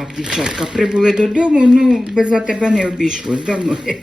Так, дівчатка, прибули додому, ну без тебе не обійшлось. Давно я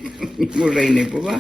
може і не була.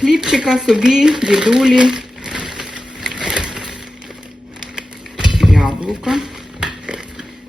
Хлібчика собі, дідулі, яблука.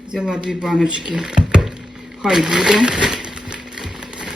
Взяла дві баночки. Хай буде.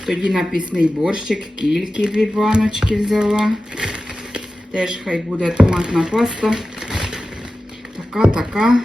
Тоді на пісний борщик, кільки дві баночки взяла. Теж хай буде томатна паста. Така, така.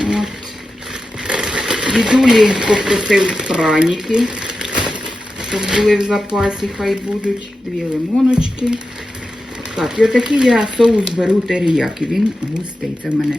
От. Дідулі попросив праніки, щоб були в запасі, хай будуть. Дві лимоночки. Так, і отакий я соус беру теріяки. Він густий. Це в мене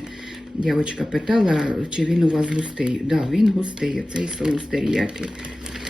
дівчинка питала, чи він у вас густий. Так, да, він густий, цей соус теріяки.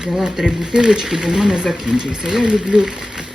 Взяла три бутилочки, бо в мене закінчився. Я люблю,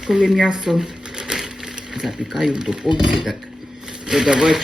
коли м'ясо запікаю в духовці, так додавати